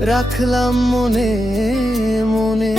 রাখলাম মনে মনে।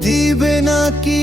দিবে নাকি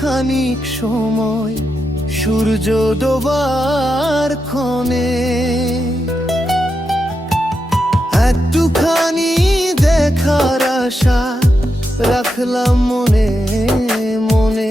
খানিক সময় সূর্য ডোবার ক্ষণে? একটুখানি দেখার আশা রাখলাম মনে মনে।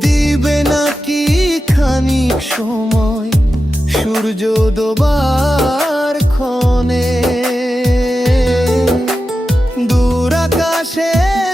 দিবে খানিক সময় সূর্য ডোবার ক্ষণে। দূর আকাশে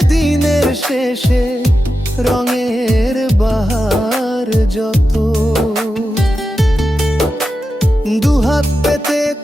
দিনের শেষে রঙের বাহার যত। দুহাত পেতে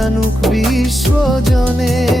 জানুক বিশ্বজনে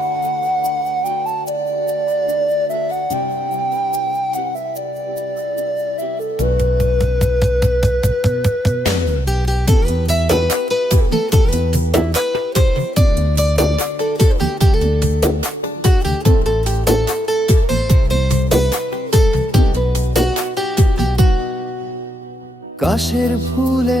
কাশের ফুলে,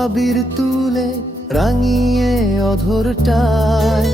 আবির তুলে রাঙিয়ে অধরটায়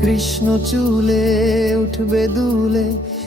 কৃষ্ণ চুলে উঠবে দুলে,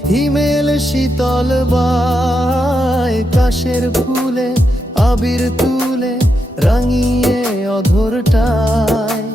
হিমেল শীতল বায়। কাশের ফুলে, আবির তুলে রাঙিয়ে অধরটায়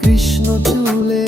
কৃষ্ণ চুলে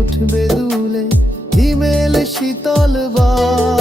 উঠবে দুলে, হিমেল শীতল বায়।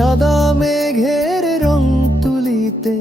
সাদা মেঘের রং তুলিতে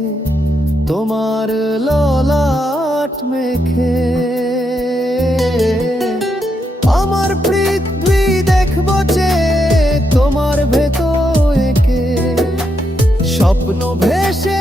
তোমার ললাট মেখে। আমার পৃথিবী দেখব যে তোমার ভেতর একে। স্বপ্ন ভেসে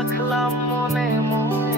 রাখলাম মনে মনে।